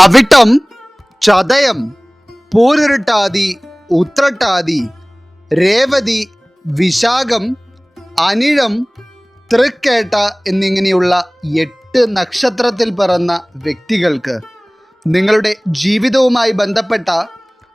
അവിട്ടം ചതയം പൂരുരുട്ടാതി ഉത്രട്ടാതി രേവതി വിശാഖം അനിഴം തൃക്കേട്ട എന്നിങ്ങനെയുള്ള എട്ട് നക്ഷത്രത്തിൽ പിറന്ന വ്യക്തികൾക്ക് നിങ്ങളുടെ ജീവിതവുമായി ബന്ധപ്പെട്ട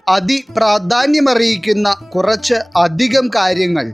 അതിപ്രാധാന്യമറിയിക്കുന്ന കുറച്ച് അധികം കാര്യങ്ങൾ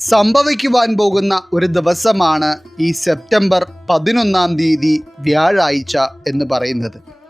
സംഭവിക്കുവാൻ പോകുന്ന ഒരു ദിവസമാണ് ഈ സെപ്റ്റംബർ പതിനൊന്നാം തീയതി വ്യാഴാഴ്ച എന്ന് പറയുന്നത്.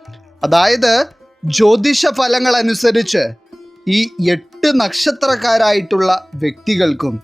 അതായത് ജ്യോതിഷ ഫലങ്ങൾ അനുസരിച്ച് ഈ എട്ട് നക്ഷത്രക്കാരായിട്ടുള്ള വ്യക്തികൾക്കും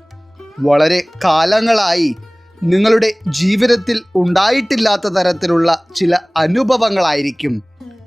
വളരെ കാലങ്ങളായി നിങ്ങളുടെ ജീവിതത്തിൽ ഉണ്ടായിട്ടില്ലാത്ത തരത്തിലുള്ള ചില അനുഭവങ്ങളായിരിക്കും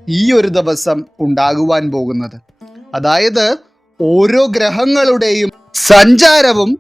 ഈ ഒരു ദിവസം ഉണ്ടാകുവാൻ പോകുന്നത്. അതായത് ഓരോ ഗ്രഹങ്ങളുടെയും സഞ്ചാരവും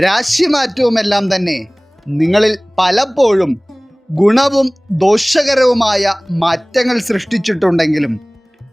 രാശിമാറ്റവുമെല്ലാം തന്നെ നിങ്ങളിൽ പലപ്പോഴും ഗുണവും ദോഷകരവുമായ മാറ്റങ്ങൾ സൃഷ്ടിച്ചിട്ടുണ്ടെങ്കിലും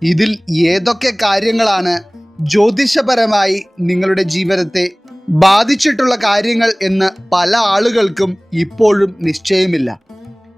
ഇതിൽ ഏതൊക്കെ കാര്യങ്ങളാണ് ജ്യോതിഷപരമായി നിങ്ങളുടെ ജീവിതത്തെ ബാധിച്ചിട്ടുള്ള കാര്യങ്ങൾ എന്ന് പല ആളുകൾക്കും ഇപ്പോഴും നിശ്ചയമില്ല.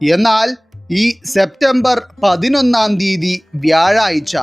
എന്നാൽ ഈ സെപ്റ്റംബർ പതിനൊന്നാം തീയതി വ്യാഴാഴ്ച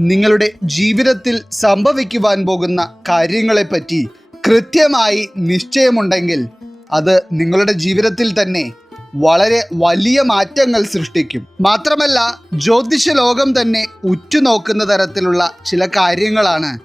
നിങ്ങളുടെ ജീവിതത്തിൽ സംഭവിക്കുവാൻ പോകുന്ന കാര്യങ്ങളെപ്പറ്റി കൃത്യമായി നിശ്ചയമുണ്ടെങ്കിൽ അത് നിങ്ങളുടെ ജീവിതത്തിൽ തന്നെ വളരെ വലിയ മാറ്റങ്ങൾ സൃഷ്ടിക്കും. മാത്രമല്ല ജ്യോതിഷ ലോകം തന്നെ ഉറ്റുനോക്കുന്ന തരത്തിലുള്ള ചില കാര്യങ്ങളാണ്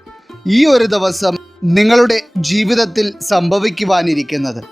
ഈ ഒരു ദിവസം നിങ്ങളുടെ ജീവിതത്തിൽ സംഭവിക്കുവാനിരിക്കുന്നത്.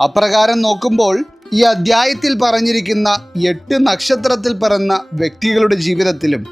അപ്രകാരം നോക്കുമ്പോൾ ഈ അധ്യായത്തിൽ പറഞ്ഞിരിക്കുന്ന എട്ട് നക്ഷത്രത്തിൽ പിറന്ന വ്യക്തികളുടെ ജീവിതത്തിലും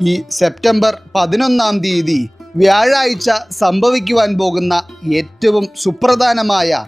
ഈ സെപ്റ്റംബർ പതിനൊന്നാം തീയതി വ്യാഴാഴ്ച സംഭവിക്കുവാൻ പോകുന്ന ഏറ്റവും സുപ്രധാനമായ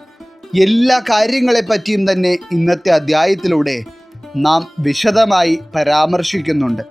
എല്ലാ കാര്യങ്ങളെപ്പറ്റിയും തന്നെ ഇന്നത്തെ അധ്യായത്തിലൂടെ നാം വിശദമായി പരാമർശിക്കുന്നുണ്ട്.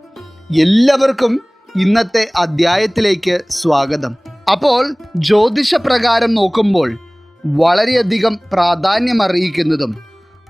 എല്ലാവർക്കും ഇന്നത്തെ അധ്യായത്തിലേക്ക് സ്വാഗതം. അപ്പോൾ ജ്യോതിഷപ്രകാരം നോക്കുമ്പോൾ വളരെയധികം പ്രാധാന്യം അറിയിക്കുന്നതും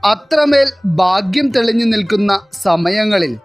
അത്രമേൽ ഭാഗ്യം തെളിഞ്ഞു നിൽക്കുന്ന സമയങ്ങളിൽ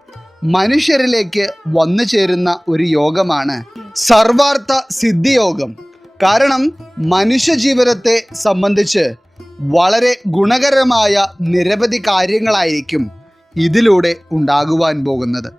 മനുഷ്യരിലേക്ക് വന്നു ചേരുന്ന ഒരു യോഗമാണ് സർവാർത്ഥ സിദ്ധിയോഗം. കാരണം മനുഷ്യ ജീവിതത്തെ സംബന്ധിച്ച് വളരെ ഗുണകരമായ നിരവധി കാര്യങ്ങളായിരിക്കും ഇതിലൂടെ ഉണ്ടാകുവാൻ പോകുന്നത്.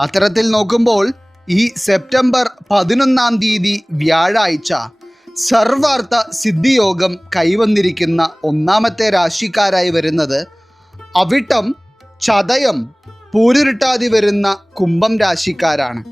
അത്തരത്തിൽ നോക്കുമ്പോൾ ഈ സെപ്റ്റംബർ പതിനൊന്നാം തീയതി വ്യാഴാഴ്ച സർവാർത്ഥ സിദ്ധിയോഗം കൈവന്നിരിക്കുന്ന ഒന്നാമത്തെ രാശിക്കാരായി വരുന്നത് അവിട്ടം ചതയം പൂരുരുട്ടാതി വരുന്ന കുംഭം രാശിക്കാരാണ്.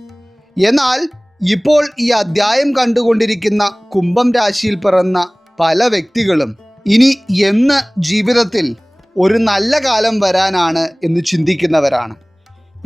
എന്നാൽ ഇപ്പോൾ ഈ അധ്യായം കണ്ടുകൊണ്ടിരിക്കുന്ന കുംഭം രാശിയിൽ പിറന്ന പല വ്യക്തികളും ഇനി എന്ന് ജീവിതത്തിൽ ഒരു നല്ല കാലം വരാനാണ് എന്ന് ചിന്തിക്കുന്നവരാണ്.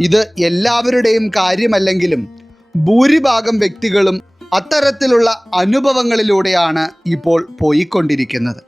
ഇത് എല്ലാവരുടെയും കാര്യമല്ലെങ്കിലും ഭൂരിഭാഗം വ്യക്തികളും അത്തരത്തിലുള്ള അനുഭവങ്ങളിലൂടെയാണ് ഇപ്പോൾ പോയിക്കൊണ്ടിരിക്കുന്നത്.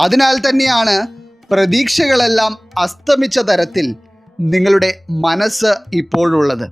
അതിനാൽ തന്നെയാണ് പ്രതീക്ഷകളെല്ലാം അസ്തമിച്ച തരത്തിൽ നിങ്ങളുടെ മനസ്സ് ഇപ്പോഴുള്ളത്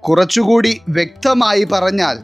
കുറച്ചുകൂടി വ്യക്തമായി പറഞ്ഞാൽ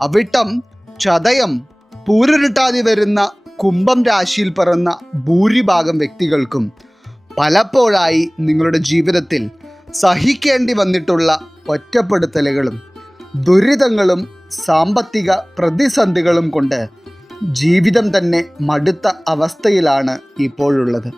അവിട്ടം ചതയം പൂരുരുട്ടാതി വരുന്ന കുംഭം രാശിയിൽ പിറന്ന ഭൂരിഭാഗം വ്യക്തികൾക്കും പലപ്പോഴായി നിങ്ങളുടെ ജീവിതത്തിൽ സഹിക്കേണ്ടി വന്നിട്ടുള്ള ഒറ്റപ്പെടുത്തലുകളും ദുരിതങ്ങളും സാമ്പത്തിക പ്രതിസന്ധികളും കൊണ്ട് ജീവിതം തന്നെ മടുത്ത അവസ്ഥയിലാണ് ഇപ്പോഴുള്ളത്.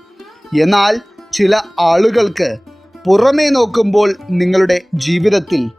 എന്നാൽ ചില ആളുകൾക്ക് പുറമേ നോക്കുമ്പോൾ നിങ്ങളുടെ ജീവിതത്തിൽ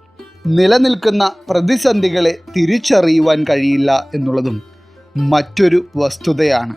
നിലനിൽക്കുന്ന പ്രതിസന്ധികളെ തിരിച്ചറിയുവാൻ കഴിയില്ല എന്നുള്ളതും മറ്റൊരു വസ്തുതയാണ്.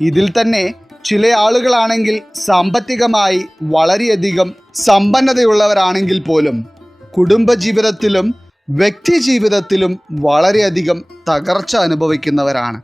ഇതിൽ തന്നെ ചില ആളുകളാണെങ്കിൽ സാമ്പത്തികമായി വളരെയധികം സമ്പന്നതയുള്ളവരാണെങ്കിൽ പോലും കുടുംബജീവിതത്തിലും വ്യക്തി ജീവിതത്തിലും വളരെയധികം തകർച്ച അനുഭവിക്കുന്നവരാണ്.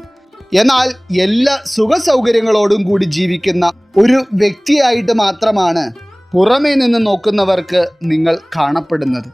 എന്നാൽ എല്ലാ സുഖ സൗകര്യങ്ങളോടും കൂടി ജീവിക്കുന്ന ഒരു വ്യക്തിയായിട്ട് മാത്രമാണ് പുറമേ നിന്ന് നോക്കുന്നവർക്ക് നിങ്ങൾ കാണപ്പെടുന്നത്.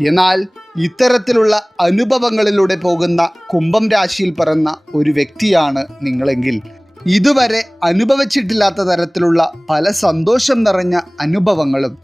എന്നാൽ ഇത്തരത്തിലുള്ള അനുഭവങ്ങളിലൂടെ പോകുന്ന കുംഭം രാശിയിൽ പിറന്ന ഒരു വ്യക്തിയാണ് നിങ്ങളെങ്കിൽ. ഇതുവരെ അനുഭവിച്ചിട്ടില്ലാത്ത തരത്തിലുള്ള പല സന്തോഷം നിറഞ്ഞ അനുഭവങ്ങളും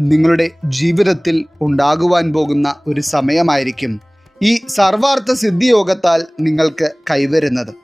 നിങ്ങളുടെ ജീവിതത്തിൽ ഉണ്ടാകുവാൻ പോകുന്ന ഒരു സമയമായിരിക്കും ഈ സർവാർത്ഥ സിദ്ധിയോഗത്താൽ നിങ്ങൾക്ക് കൈവരുന്നത്.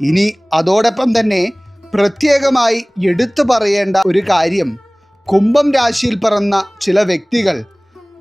ഇനി അതോടൊപ്പം തന്നെ പ്രത്യേകമായി എടുത്തു പറയേണ്ട ഒരു കാര്യം. കുംഭം രാശിയിൽ പിറന്ന ചില വ്യക്തികൾ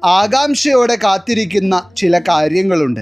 ആകാംക്ഷയോടെ കാത്തിരിക്കുന്ന ചില കാര്യങ്ങളുണ്ട്.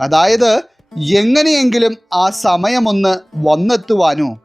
അതായത് എങ്ങനെയെങ്കിലും ആ സമയമൊന്ന് വന്നെത്തുവാനോ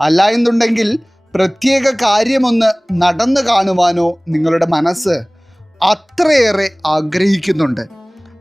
അല്ല എന്നുണ്ടെങ്കിൽ പ്രത്യേക കാര്യമൊന്ന് നടന്നു കാണുവാനോ നിങ്ങളുടെ മനസ്സ് അത്രയേറെ ആഗ്രഹിക്കുന്നുണ്ട്.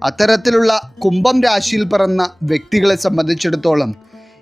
അത്തരത്തിലുള്ള കുംഭം രാശിയിൽ പിറന്ന വ്യക്തികളെ സംബന്ധിച്ചിടത്തോളം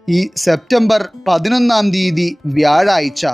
ഈ സെപ്റ്റംബർ പതിനൊന്നാം തീയതി വ്യാഴാഴ്ച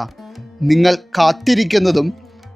നിങ്ങൾ കാത്തിരിക്കുന്നതും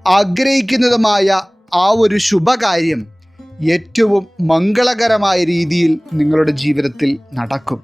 ആഗ്രഹിക്കുന്നതുമായ ആ ഒരു ശുഭകാര്യം ഏറ്റവും മംഗളകരമായ രീതിയിൽ നിങ്ങളുടെ ജീവിതത്തിൽ നടക്കും.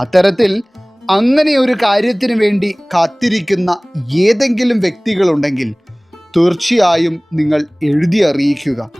അത്തരത്തിൽ അങ്ങനെ ഒരു കാര്യത്തിന് വേണ്ടി കാത്തിരിക്കുന്ന ഏതെങ്കിലും വ്യക്തികളുണ്ടെങ്കിൽ തീർച്ചയായും നിങ്ങൾ എഴുതി അറിയിക്കുക.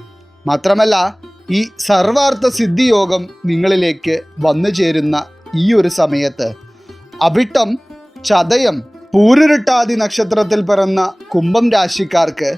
മാത്രമല്ല ഈ സർവാർത്ഥ സിദ്ധിയോഗം നിങ്ങളിലേക്ക് വന്നു ചേരുന്ന ഈ ഒരു സമയത്ത് അവിട്ടം ചതയം പൂരുരുട്ടാതി നക്ഷത്രത്തിൽ പിറന്ന കുംഭം രാശിക്കാർക്ക്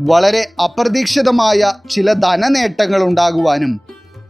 വളരെ അപ്രതീക്ഷിതമായ ചില ധനനേട്ടങ്ങൾ ഉണ്ടാകുവാനും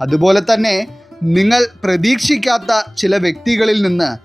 അതുപോലെ തന്നെ നിങ്ങൾ പ്രതീക്ഷിക്കാത്ത ചില വ്യക്തികളിൽ നിന്ന്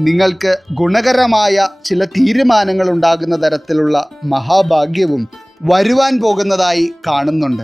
നിങ്ങൾക്ക് ഗുണകരമായ ചില തീരുമാനങ്ങൾ ഉണ്ടാകുന്ന തരത്തിലുള്ള മഹാഭാഗ്യവും വരുവാൻ പോകുന്നതായി കാണുന്നുണ്ട്.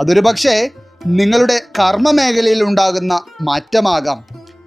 അതൊരു പക്ഷേ നിങ്ങളുടെ കർമ്മ മേഖലയിൽ ഉണ്ടാകുന്ന മാറ്റമാകാം.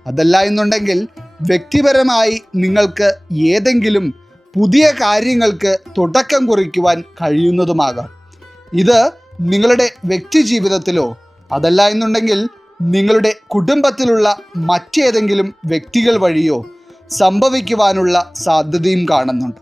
അതല്ല എന്നുണ്ടെങ്കിൽ വ്യക്തിപരമായി നിങ്ങൾക്ക് ഏതെങ്കിലും പുതിയ കാര്യങ്ങൾക്ക് തുടക്കം കുറിക്കുവാൻ കഴിയുന്നതുമാകാം. ഇത് നിങ്ങളുടെ വ്യക്തി ജീവിതത്തിലോ അതല്ല എന്നുണ്ടെങ്കിൽ നിങ്ങളുടെ കുടുംബത്തിലുള്ള മറ്റേതെങ്കിലും വ്യക്തികൾ വഴിയോ സംഭവിക്കുവാനുള്ള സാധ്യതയും കാണുന്നുണ്ട്.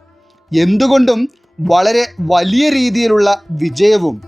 എന്തുകൊണ്ടും വളരെ വലിയ രീതിയിലുള്ള വിജയവും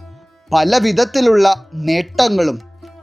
പല വിധത്തിലുള്ള നേട്ടങ്ങളും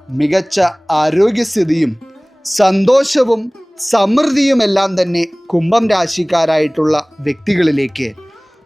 മികച്ച ആരോഗ്യസ്ഥിതിയും സന്തോഷവും സമൃദ്ധിയുമെല്ലാം തന്നെ കുംഭം രാശിക്കാരായിട്ടുള്ള വ്യക്തികളിലേക്ക്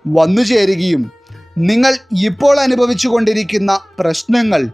വന്നു ചേരുകയും നിങ്ങൾ ഇപ്പോൾ അനുഭവിച്ചു കൊണ്ടിരിക്കുന്ന പ്രശ്നങ്ങൾ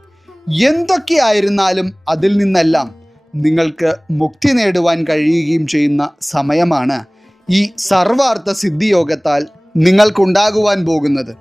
എന്തൊക്കെയായിരുന്നാലും അതിൽ നിന്നെല്ലാം നിങ്ങൾക്ക് മുക്തി നേടുവാൻ കഴിയുകയും ചെയ്യുന്ന സമയമാണ് ഈ സർവാർത്ഥ സിദ്ധിയോഗത്താൽ നിങ്ങൾക്കുണ്ടാകുവാൻ പോകുന്നത്.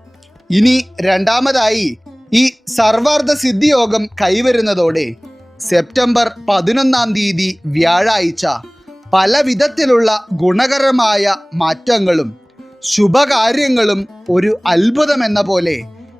ഇനി രണ്ടാമതായി ഈ സർവാർത്ഥ സിദ്ധിയോഗം കൈവരുന്നതോടെ സെപ്റ്റംബർ പതിനൊന്നാം തീയതി വ്യാഴാഴ്ച പല വിധത്തിലുള്ള ഗുണകരമായ മാറ്റങ്ങളും ശുഭകാര്യങ്ങളും ഒരു അത്ഭുതം എന്ന പോലെ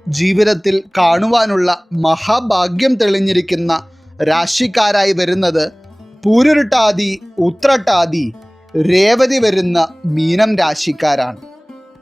ജീവിതത്തിൽ കാണുവാനുള്ള മഹാഭാഗ്യം തെളിഞ്ഞിരിക്കുന്ന രാശിക്കാരായി വരുന്നത് പൂരുരുട്ടാതി ഉത്രട്ടാതി രേവതി വരുന്ന മീനം രാശിക്കാരാണ്.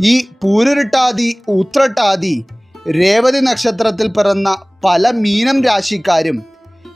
ഈ പൂരുരുട്ടാതി ഉത്രട്ടാതി രേവതി നക്ഷത്രത്തിൽ പിറന്ന പല മീനം രാശിക്കാരും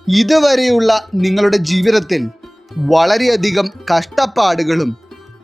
ഇതുവരെയുള്ള നിങ്ങളുടെ ജീവിതത്തിൽ വളരെയധികം കഷ്ടപ്പാടുകളും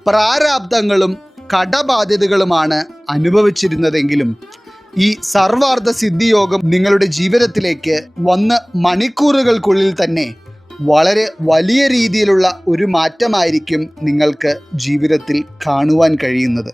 പ്രാരാബ്ദങ്ങളും കടബാധ്യതകളുമാണ് അനുഭവിച്ചിരുന്നതെങ്കിലും ഈ സർവാർത്ഥ സിദ്ധിയോഗം നിങ്ങളുടെ ജീവിതത്തിലേക്ക് വന്ന് മണിക്കൂറുകൾക്കുള്ളിൽ തന്നെ വളരെ വലിയ രീതിയിലുള്ള ഒരു മാറ്റമായിരിക്കും നിങ്ങൾക്ക് ജീവിതത്തിൽ കാണുവാൻ കഴിയുന്നത്.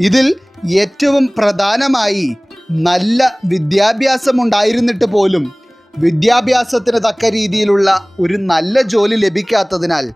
ഇതിൽ ഏറ്റവും പ്രധാനമായി നല്ല വിദ്യാഭ്യാസമുണ്ടായിരുന്നിട്ട് പോലും വിദ്യാഭ്യാസത്തിന് തക്ക രീതിയിലുള്ള ഒരു നല്ല ജോലി ലഭിക്കാത്തതിനാൽ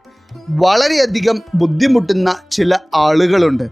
വളരെയധികം ബുദ്ധിമുട്ടുന്ന ചില ആളുകളുണ്ട്.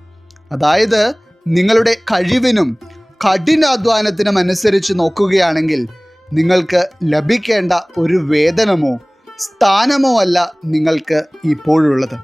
അതായത് നിങ്ങളുടെ കഴിവിനും കഠിനാധ്വാനത്തിനും അനുസരിച്ച് നോക്കുകയാണെങ്കിൽ നിങ്ങൾക്ക് ലഭിക്കേണ്ട ഒരു വേതനമോ സ്ഥാനമോ അല്ല നിങ്ങൾക്ക് ഇപ്പോഴുള്ളത്.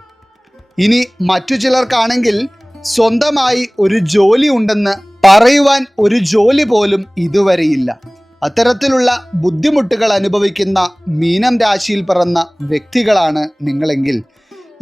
ഇനി മറ്റു ചിലർക്കാണെങ്കിൽ സ്വന്തമായി ഒരു ജോലി ഉണ്ടെന്ന് പറയുവാൻ ഒരു ജോലി പോലും ഇതുവരെയില്ല. അത്തരത്തിലുള്ള ബുദ്ധിമുട്ടുകൾ അനുഭവിക്കുന്ന മീനം രാശിയിൽ പിറന്ന വ്യക്തികളാണ് നിങ്ങളെങ്കിൽ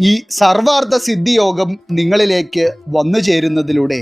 ഈ സർവാർത്ഥ സിദ്ധിയോഗം നിങ്ങളിലേക്ക് വന്നു ചേരുന്നതിലൂടെ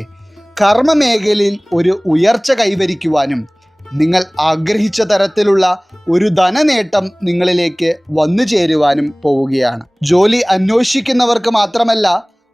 കർമ്മമേഖലയിൽ ഒരു ഉയർച്ച കൈവരിക്കുവാനും നിങ്ങൾ ആഗ്രഹിച്ച തരത്തിലുള്ള ഒരു ധനനേട്ടം നിങ്ങളിലേക്ക് വന്നു ചേരുവാനും പോവുകയാണ്. ജോലി അന്വേഷിക്കുന്നവർക്ക് മാത്രമല്ല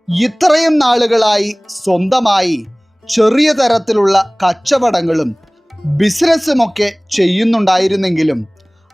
ഇത്രയും നാളുകളായി സ്വന്തമായി ചെറിയ തരത്തിലുള്ള കച്ചവടങ്ങളും ബിസിനസ്സുമൊക്കെ ചെയ്യുന്നുണ്ടായിരുന്നെങ്കിലും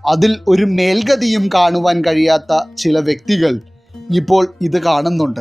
അതിൽ ഒരു മേൽഗതിയും കാണുവാൻ കഴിയാത്ത ചില വ്യക്തികൾ ഇപ്പോൾ ഇത് കാണുന്നുണ്ട്.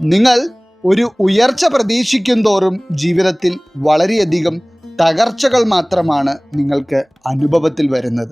നിങ്ങൾ ഒരു ഉയർച്ച പ്രതീക്ഷിക്കും തോറും ജീവിതത്തിൽ വളരെയധികം തകർച്ചകൾ മാത്രമാണ് നിങ്ങൾക്ക് അനുഭവത്തിൽ വരുന്നത്.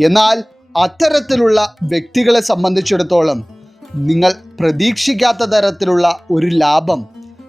എന്നാൽ അത്തരത്തിലുള്ള വ്യക്തികളെ സംബന്ധിച്ചിടത്തോളം നിങ്ങൾ പ്രതീക്ഷിക്കാത്ത തരത്തിലുള്ള ഒരു ലാഭം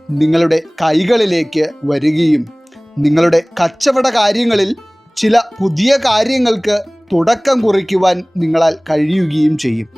നിങ്ങളുടെ കൈകളിലേക്ക് വരികയും നിങ്ങളുടെ കച്ചവട കാര്യങ്ങളിൽ ചില പുതിയ കാര്യങ്ങൾക്ക് തുടക്കം കുറിക്കുവാൻ നിങ്ങളാൽ കഴിയുകയും ചെയ്യും.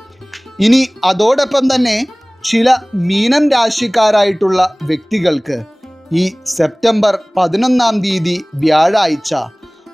ഇനി അതോടൊപ്പം തന്നെ ചില മീനം രാശിക്കാരായിട്ടുള്ള വ്യക്തികൾക്ക് ഈ സെപ്റ്റംബർ പതിനൊന്നാം തീയതി വ്യാഴാഴ്ച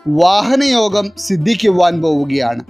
വാഹനയോഗം സിദ്ധിക്കുവാൻ പോവുകയാണ്.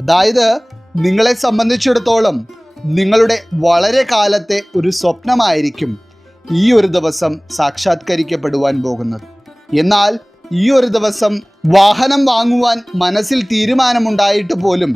അതായത് നിങ്ങളെ സംബന്ധിച്ചിടത്തോളം നിങ്ങളുടെ വളരെ കാലത്തെ ഒരു സ്വപ്നമായിരിക്കും ഈ ഒരു ദിവസം സാക്ഷാത്കരിക്കപ്പെടുവാൻ പോകുന്നത്. എന്നാൽ ഈ ഒരു ദിവസം വാഹനം വാങ്ങുവാൻ മനസ്സിൽ തീരുമാനമുണ്ടായിട്ട് പോലും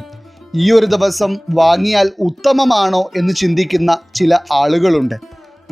ഈ ഒരു ദിവസം വാങ്ങിയാൽ ഉത്തമമാണോ എന്ന് ചിന്തിക്കുന്ന ചില ആളുകളുണ്ട്.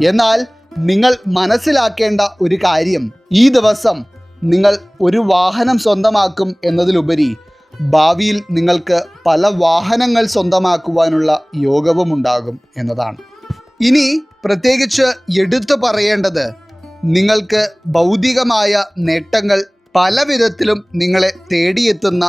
എന്നാൽ നിങ്ങൾ മനസ്സിലാക്കേണ്ട ഒരു കാര്യം ഈ ദിവസം നിങ്ങൾ ഒരു വാഹനം സ്വന്തമാക്കും എന്നതിലുപരി ഭാവിയിൽ നിങ്ങൾക്ക് പല വാഹനങ്ങൾ സ്വന്തമാക്കുവാനുള്ള യോഗവും ഉണ്ടാകും എന്നതാണ്. ഇനി പ്രത്യേകിച്ച് എടുത്തു പറയേണ്ടത് നിങ്ങൾക്ക് ഭൗതികമായ നേട്ടങ്ങൾ പല വിധത്തിലും നിങ്ങളെ തേടിയെത്തുന്ന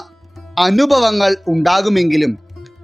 അനുഭവങ്ങൾ ഉണ്ടാകുമെങ്കിലും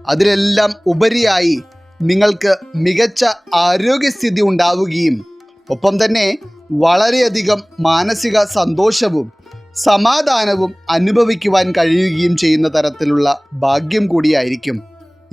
അതിലെല്ലാം ഉപരിയായി നിങ്ങൾക്ക് മികച്ച ആരോഗ്യസ്ഥിതി ഉണ്ടാവുകയും ഒപ്പം തന്നെ വളരെയധികം മാനസിക സന്തോഷവും സമാധാനവും അനുഭവിക്കുവാൻ കഴിയുകയും ചെയ്യുന്ന തരത്തിലുള്ള ഭാഗ്യം കൂടിയായിരിക്കും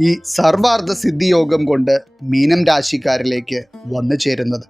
ഈ സർവാർത്ഥ സിദ്ധിയോഗം കൊണ്ട് മീനം രാശിക്കാരിലേക്ക് വന്നു ചേരുന്നത്.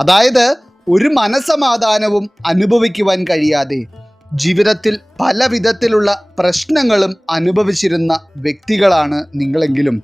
അതായത് ഒരു മനസമാധാനവും അനുഭവിക്കുവാൻ കഴിയാതെ ജീവിതത്തിൽ പല വിധത്തിലുള്ള പ്രശ്നങ്ങളും അനുഭവിച്ചിരുന്ന വ്യക്തികളാണ് നിങ്ങളെങ്കിലും.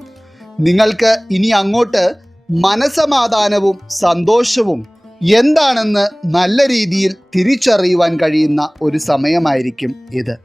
നിങ്ങൾക്ക് ഇനി അങ്ങോട്ട് മനസമാധാനവും സന്തോഷവും എന്താണെന്ന് നല്ല രീതിയിൽ തിരിച്ചറിയുവാൻ കഴിയുന്ന ഒരു സമയമായിരിക്കും ഇത്.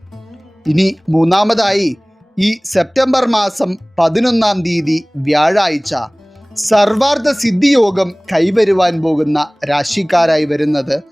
ഇനി മൂന്നാമതായി ഈ സെപ്റ്റംബർ മാസം പതിനൊന്നാം തീയതി വ്യാഴാഴ്ച സർവാർത്ഥ സിദ്ധിയോഗം കൈവരുവാൻ പോകുന്ന രാശിക്കാരായി വരുന്നത്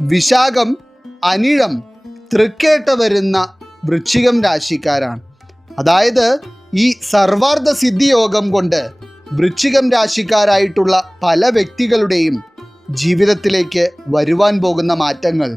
വിശാഖം അനിഴം തൃക്കേട്ട വരുന്ന വൃശ്ചികം രാശിക്കാരാണ്. അതായത് ഈ സർവാർത്ഥ സിദ്ധിയോഗം കൊണ്ട് വൃശ്ചികം രാശിക്കാരായിട്ടുള്ള പല വ്യക്തികളുടെയും ജീവിതത്തിലേക്ക് വരുവാൻ പോകുന്ന മാറ്റങ്ങൾ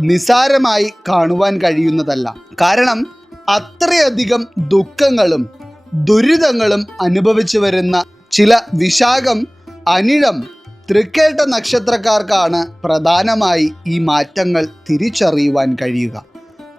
നിസാരമായി കാണുവാൻ കഴിയുന്നതല്ല. കാരണം അത്രയധികം ദുഃഖങ്ങളും ദുരിതങ്ങളും അനുഭവിച്ചു വരുന്ന ചില വിശാഖം അനിഴം തൃക്കേട്ട നക്ഷത്രക്കാർക്കാണ് പ്രധാനമായി ഈ മാറ്റങ്ങൾ തിരിച്ചറിയുവാൻ കഴിയുക.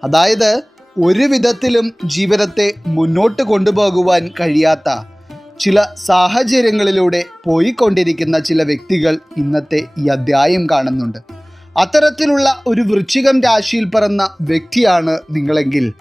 അതായത് ഒരു വിധത്തിലും ജീവിതത്തെ മുന്നോട്ട് കൊണ്ടുപോകുവാൻ കഴിയാത്ത ചില സാഹചര്യങ്ങളിലൂടെ പോയിക്കൊണ്ടിരിക്കുന്ന ചില വ്യക്തികൾ ഇന്നത്തെ ഈ അധ്യായം കാണുന്നുണ്ട്. അത്തരത്തിലുള്ള ഒരു വൃശ്ചികം രാശിയിൽ പിറന്ന വ്യക്തിയാണ് നിങ്ങളെങ്കിൽ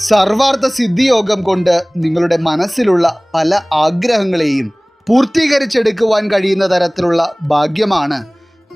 സർവാർത്ഥ സിദ്ധിയോഗം കൊണ്ട് നിങ്ങളുടെ മനസ്സിലുള്ള പല ആഗ്രഹങ്ങളെയും പൂർത്തീകരിച്ചെടുക്കുവാൻ കഴിയുന്ന തരത്തിലുള്ള ഭാഗ്യമാണ്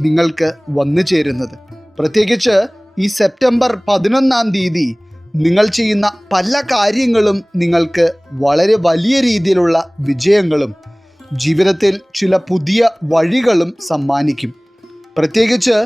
നിങ്ങൾക്ക് വന്നു ചേരുന്നത്. പ്രത്യേകിച്ച് ഈ സെപ്റ്റംബർ പതിനൊന്നാം തീയതി നിങ്ങൾ ചെയ്യുന്ന പല കാര്യങ്ങളും നിങ്ങൾക്ക് വളരെ വലിയ രീതിയിലുള്ള വിജയങ്ങളും ജീവിതത്തിൽ ചില പുതിയ വഴികളും സമ്മാനിക്കും. പ്രത്യേകിച്ച്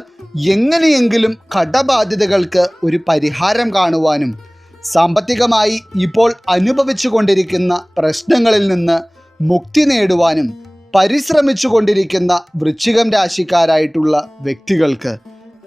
എങ്ങനെയെങ്കിലും കടബാധ്യതകൾക്ക് ഒരു പരിഹാരം കാണുവാനും സാമ്പത്തികമായി ഇപ്പോൾ അനുഭവിച്ചു കൊണ്ടിരിക്കുന്ന പ്രശ്നങ്ങളിൽ നിന്ന് മുക്തി നേടുവാനും പരിശ്രമിച്ചു കൊണ്ടിരിക്കുന്ന വൃശ്ചികം രാശിക്കാരായിട്ടുള്ള വ്യക്തികൾക്ക്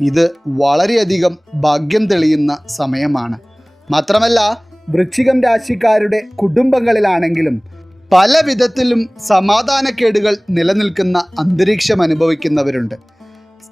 ഇത് വളരെയധികം ഭാഗ്യം തെളിയുന്ന സമയമാണ്. മാത്രമല്ല വൃശ്ചികം രാശിക്കാരുടെ കുടുംബങ്ങളിലാണെങ്കിലും പല വിധത്തിലും സമാധാനക്കേടുകൾ നിലനിൽക്കുന്ന അന്തരീക്ഷം അനുഭവിക്കുന്നവരുണ്ട്.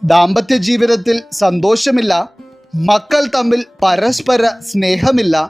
ദാമ്പത്യ ജീവിതത്തിൽ സന്തോഷമില്ല മക്കൾ തമ്മിൽ പരസ്പര സ്നേഹമില്ല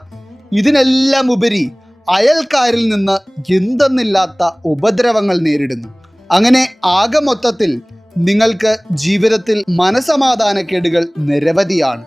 ഇതിനെല്ലാം ഉപരി അയൽക്കാരിൽ നിന്ന് എന്തെന്നില്ലാത്ത ഉപദ്രവങ്ങൾ നേരിടുന്നു. അങ്ങനെ ആകെ മൊത്തത്തിൽ നിങ്ങൾക്ക് ജീവിതത്തിൽ മനസമാധാനക്കേടുകൾ നിരവധിയാണ്.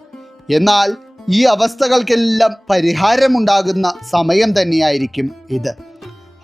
എന്നാൽ ഈ അവസ്ഥകൾക്കെല്ലാം പരിഹാരമുണ്ടാകുന്ന സമയം തന്നെയായിരിക്കും ഇത്.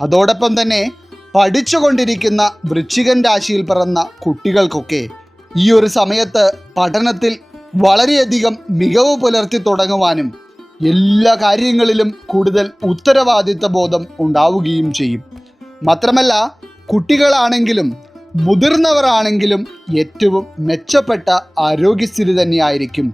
അതോടൊപ്പം തന്നെ പഠിച്ചുകൊണ്ടിരിക്കുന്ന വൃശ്ചികൻ രാശിയിൽ പിറന്ന കുട്ടികൾക്കൊക്കെ ഈ ഒരു സമയത്ത് പഠനത്തിൽ വളരെയധികം മികവ് പുലർത്തി തുടങ്ങുവാനും എല്ലാ കാര്യങ്ങളിലും കൂടുതൽ ഉത്തരവാദിത്ത ബോധം ഉണ്ടാവുകയും ചെയ്യും. മാത്രമല്ല കുട്ടികളാണെങ്കിലും മുതിർന്നവരാണെങ്കിലും ഏറ്റവും മെച്ചപ്പെട്ട ആരോഗ്യസ്ഥിതി തന്നെയായിരിക്കും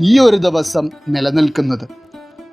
ഈ ഒരു ദിവസം നിലനിൽക്കുന്നത്.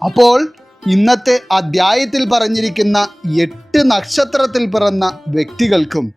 അപ്പോൾ ഇന്നത്തെ അധ്യായത്തിൽ പറഞ്ഞിരിക്കുന്ന എട്ട് നക്ഷത്രത്തിൽ പിറന്ന വ്യക്തികൾക്കും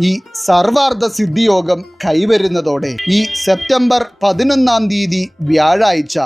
ഈ സർവാർത്ഥ സിദ്ധിയോഗം കൈവരുന്നതോടെ ഈ സെപ്റ്റംബർ പതിനൊന്നാം തീയതി വ്യാഴാഴ്ച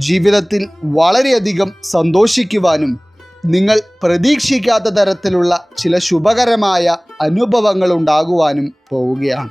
ജീവിതത്തിൽ വളരെയധികം സന്തോഷിക്കുവാനും നിങ്ങൾ പ്രതീക്ഷിക്കാത്ത തരത്തിലുള്ള ചില ശുഭകരമായ അനുഭവങ്ങൾ ഉണ്ടാകുവാനും പോവുകയാണ്.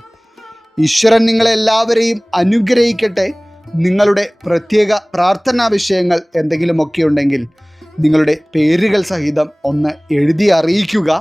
ഈശ്വരൻ നിങ്ങളെല്ലാവരെയും അനുഗ്രഹിക്കട്ടെ. നിങ്ങളുടെ പ്രത്യേക പ്രാർത്ഥനാ വിഷയങ്ങൾ എന്തെങ്കിലുമൊക്കെ ഉണ്ടെങ്കിൽ നിങ്ങളുടെ പേരുകൾ സഹിതം ഒന്ന് എഴുതി അറിയിക്കുക.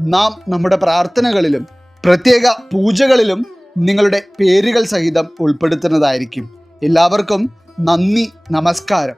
നാം നമ്മുടെ പ്രാർത്ഥനകളിലും പ്രത്യേക പൂജകളിലും നിങ്ങളുടെ പേരുകൾ സഹിതം ഉൾപ്പെടുത്തുന്നതായിരിക്കും. എല്ലാവർക്കും നന്ദി നമസ്കാരം.